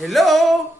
Hello!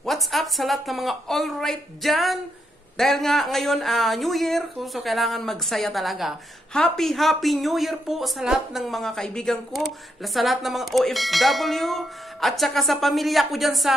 What's up sa lahat ng mga alright dyan? Dahil nga ngayon ah, New Year, so kailangan magsaya talaga. Happy, happy New Year po sa lahat ng mga kaibigan ko, sa lahat ng mga OFW, at saka sa pamilya ko dyan sa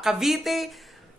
Cavite.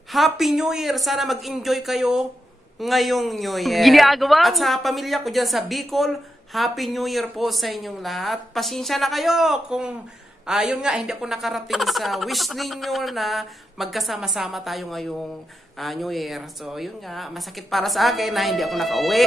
Happy New Year! Sana mag-enjoy kayo ngayong New Year. Ginagawa. At sa pamilya ko dyan sa Bicol, Happy New Year po sa inyong lahat. Pasensya na kayo kung ayun nga, hindi ako nakarating sa wish ninyo na magkasama-sama tayo ngayong ah, New Year. So, yun nga, masakit para sa akin na hindi ako nakauwi.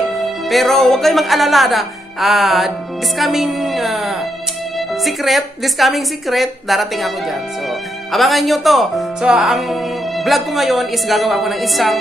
Pero huwag kayong mag-alala na ah, this coming ah, secret, this coming secret, darating ako dyan. So, abangan nyo to. So, ang vlog ko ngayon is gagawa ko ng isang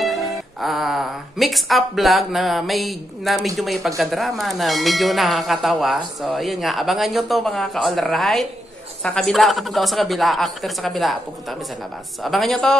ah, mix-up vlog na may na medyo may pagkadrama, na medyo nakakatawa. So, ayun nga, abangan nyo to mga ka-alright. Sa kabila, pupunta ako sa kabila. After sa kabila, pupunta kami sa labas. So, abangan nyo to!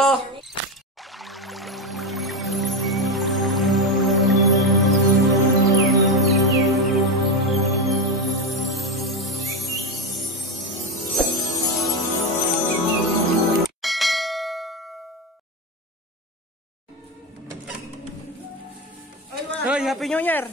Hoy, Happy New Year!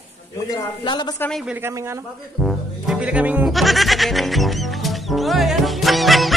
Lalabas kami, bili kaming ano? Bibili kaming spaghetti. Hoy, anong ginagawa mo?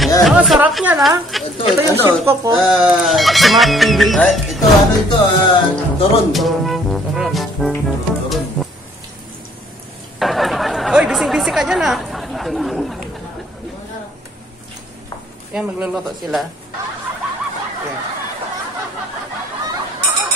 Yan. Oh, sarap niya na. Ito, Ito yung ano, ship ko po. ah, Smart TV. ay, ito, ano ito, ah, Toron. Turon. Toron. Hoy, bising-bising ka dyan ah. Yan, magluluto sila. Yan.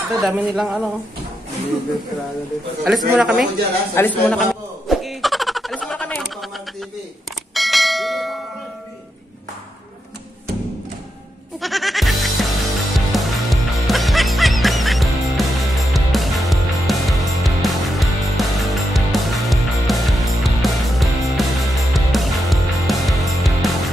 Ito, dami nilang ano. Alis muna kami. Alis muna kami.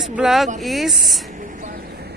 Today's vlog is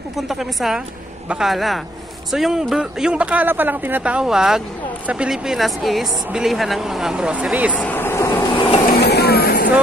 pupunta kami sa Bacala. So yung yung Bacala pa lang tinatawag sa Pilipinas is bilihan ng mga groceries. So,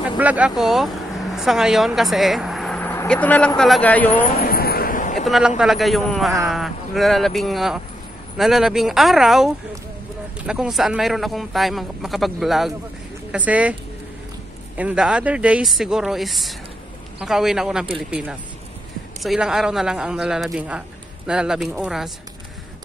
nag-vlog ako sa ngayon kasi ito na lang talaga yung ito na lang talaga yung ah, nalalabing ah, nalalabing araw na kung saan mayroon akong time mak- makapag-vlog kasi And the other days siguro is makauwi na ako ng Pilipinas. So ilang araw na lang ang nalalabing ah, nalalabing oras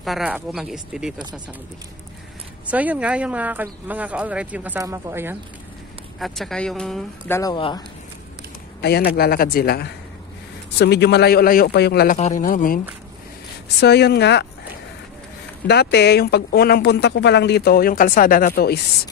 para ako mag-stay dito sa Saudi. So ayun nga, yung mga mga ka-alright yung kasama ko, ayan. At saka yung dalawa, ayan naglalakad sila. So medyo malayo-layo pa yung lalakarin namin. So ayun nga, dati yung pag unang punta ko pa lang dito, yung kalsada na to is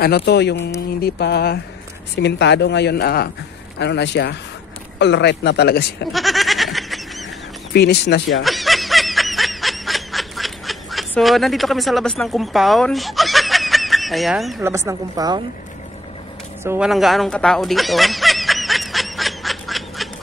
ano to, yung hindi pa simentado ngayon, ah, ano na siya, all right na talaga siya. Finish na siya. So, nandito kami sa labas ng compound. Ayan, labas ng compound. So, walang gaanong katao dito.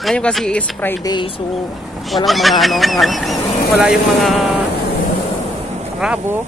Ngayon kasi is Friday, so walang mga ano, mga, wala yung mga rabo.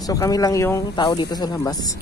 So kami lang yung tao dito sa labas.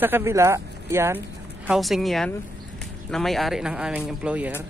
Sa kabila, yan, housing yan na may-ari ng aming employer.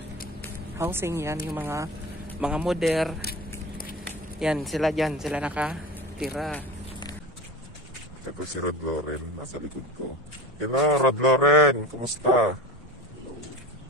Housing yan, yung mga mga modern. Yan, sila dyan, sila nakatira. Ito si Rod Loren, nasa likod ko. Hello, Rod Loren, kumusta?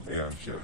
Ayan, siya.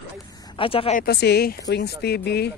At saka ito si Wings TV,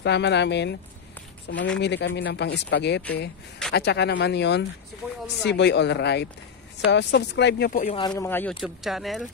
kasama namin. So mamimili kami ng pang spaghetti. At saka naman yon si Boy Alright. So subscribe nyo po yung aming mga YouTube channel.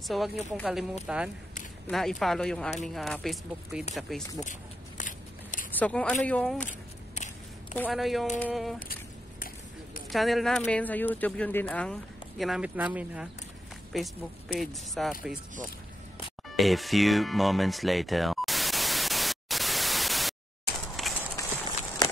So wag nyo pong kalimutan na i-follow yung aming ah, Facebook page sa Facebook. So kung ano yung kung ano yung channel namin sa YouTube, yun din ang ginamit namin ha. Facebook page sa Facebook. A few moments later.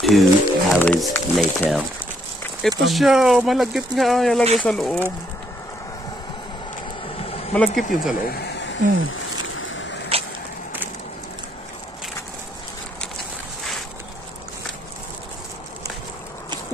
Two hours later. Ito siya, oh, malagkit nga ay lagay sa loob. Malagkit yun sa loob.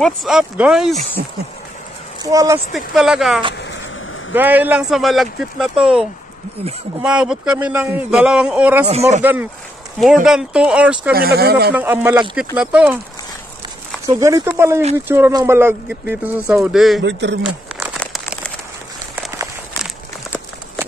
What's up guys? Wala stick talaga. Gaya lang sa malagkit na to. Umabot kami ng dalawang oras, more than more than 2 hours kami naghanap ng ang malagkit na to. So ganito pala yung itsura ng malagkit dito sa Saudi. Breaker mo.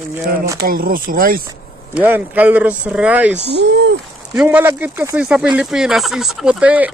Ayan. Ano, Calros Rice. Yan, Calros rice. Yung malagkit kasi sa Pilipinas is puti.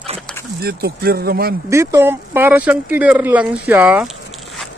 Dito, clear naman. Dito, para siyang clear lang siya.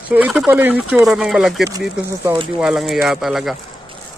So, ito pala yung hitsura ng malagkit dito sa Saudi. Walang iya talaga.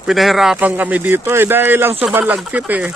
Pinahirapan kami dito eh. Dahil lang sa malagkit eh.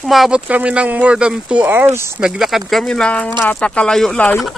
Umabot kami ng more than 2 hours. Naglakad kami ng napakalayo-layo.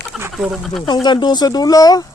Hanggang doon sa dulo.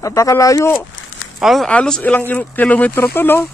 Napakalayo. Halos, ilang kil- kilometro to, no?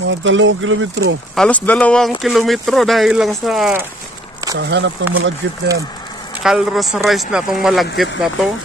Mga dalawang kilometro. Halos dalawang kilometro dahil lang sa Kahanap ng malagkit na yan. Calros rice na tong malagkit na to.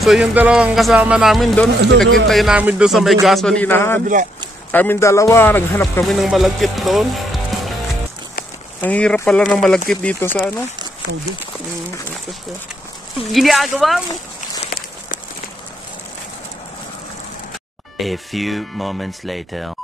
So yung dalawang kasama namin doon, pinaghintay namin doon sa may gasolinahan. Kaming dalawa, naghanap kami ng malagkit doon. Ang hirap pala ng malagkit dito sa ano. Saudi. Ginagawa mo. A few moments later.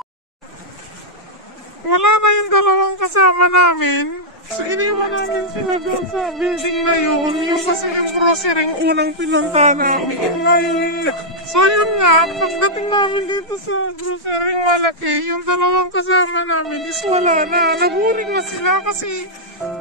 Wala na yung dalawang kasama namin. So iniwan namin sila doon sa building na yun. Yung kasi yung grocery yung unang pinunta namin. Ngayon, so yun nga, pagdating namin dito sa grocery malaki, yung dalawang kasama namin is wala na. Naburing na sila kasi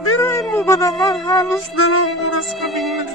biruin mo ba naman halos dalawang oras kaming nag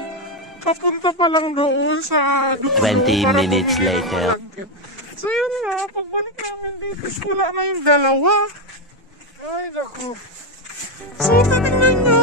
papunta pa lang doon sa 20 para minutes bumili ng later. So yun nga, pagbalik namin dito, is wala na yung dalawa. Ay, naku. So, nyo.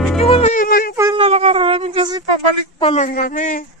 Medyo malayo-layo pa yung lalakaran namin kasi pabalik pa lang kami.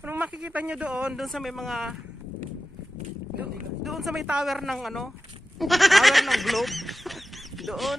Anong makikita nyo doon, doon sa may mga... do- doon sa may tower ng ano? Tower ng globe. Doon.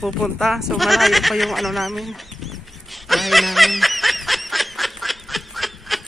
Pupunta. So, malayo pa yung ano namin. Bahay namin.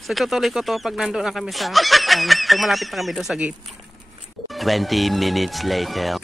So tutuloy ko to pag nandoon na kami sa um, pag malapit na kami doon sa gate. 20 minutes later.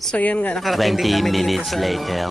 So yun nga nakarating 20 din kami minutes dito sa, later.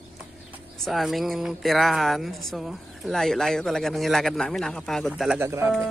Sa aming tirahan. So layo-layo talaga ng nilakad namin, nakakapagod talaga grabe.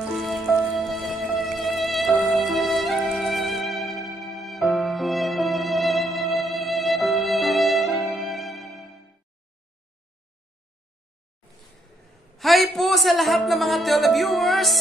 Hi po sa lahat ng mga televiewers,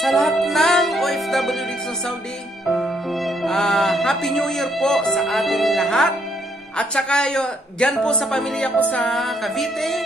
sa lahat ng OFW dito sa Saudi. Ah, Happy New Year po sa ating lahat. At saka yo, dyan po sa pamilya ko sa Cavite,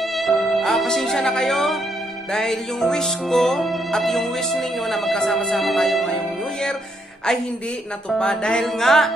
ah, pasensya na kayo dahil yung wish ko at yung wish ninyo na magkasama-sama tayo ngayong New Year ay hindi natupad. Dahil nga,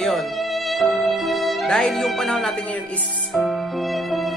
ayun, dahil yung panahon natin ngayon is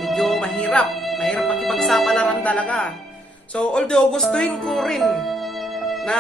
medyo mahirap. Mahirap makipagsapalaran talaga. So, although gustuin ko rin na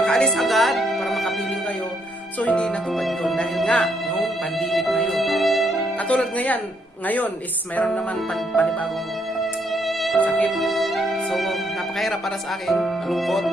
makaalis agad para makapiling kayo, so hindi natupad yun dahil nga yung pandemic ngayon. Katulad ngayon, ngayon is mayroon naman pan panibagong sakit. So, napakahirap para sa akin, malungkot.